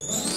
you